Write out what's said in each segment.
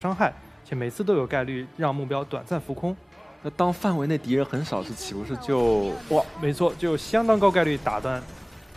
伤害，且每次都有概率让目标短暂浮空。那当范围内敌人很少时，岂不是就哇？没错，就相当高概率打断，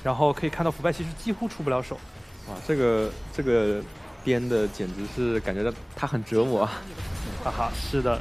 然后可以看到腐败骑士几乎出不了手。哇，这个这个编的简直是感觉到他很折磨啊！哈哈，是的。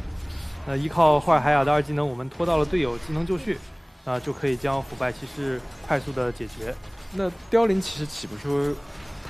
那依靠霍尔海雅的二技能，我们拖到了队友技能就绪，那就可以将腐败骑士快速的解决。那凋零其实岂不是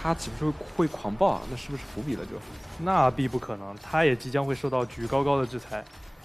他岂不是会狂暴啊？那是不是伏笔了就？那必不可能，他也即将会受到举高高的制裁。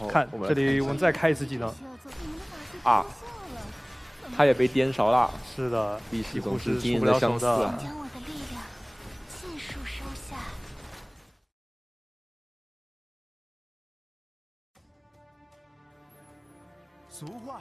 看这里，我们再开一次技能啊！他也被颠勺了。是的，历史总是惊人的相似。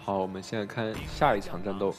好，我们现在看下一场战斗。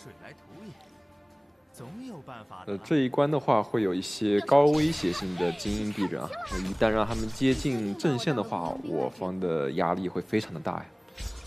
呃，这一关的话会有一些高威胁性的精英敌人啊，一旦让他们接近阵线的话，我方的压力会非常的大呀。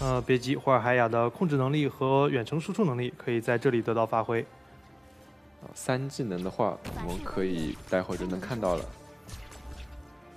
呃，别急，霍尔海雅的控制能力和远程输出能力可以在这里得到发挥。啊，三技能的话，我们可以待会就能看到了。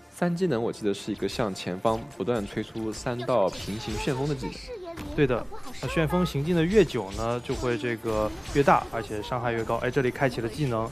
三技能我记得是一个向前方不断吹出三道平行旋风的技能。对的，那旋风行进的越久呢，就会这个越大，而且伤害越高。哎，这里开启了技能，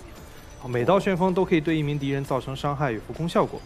每道旋风都可以对一名敌人造成伤害与浮空效果。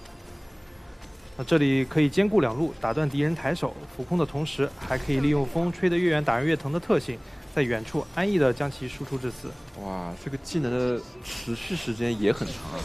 那这里可以兼顾两路，打断敌人抬手浮空的同时，还可以利用风吹得越远打人越疼的特性，在远处安逸的将其输出致死。哇，这个技能的持续时间也很长啊！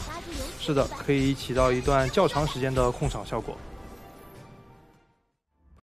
是的，可以起到一段较长时间的控场效果。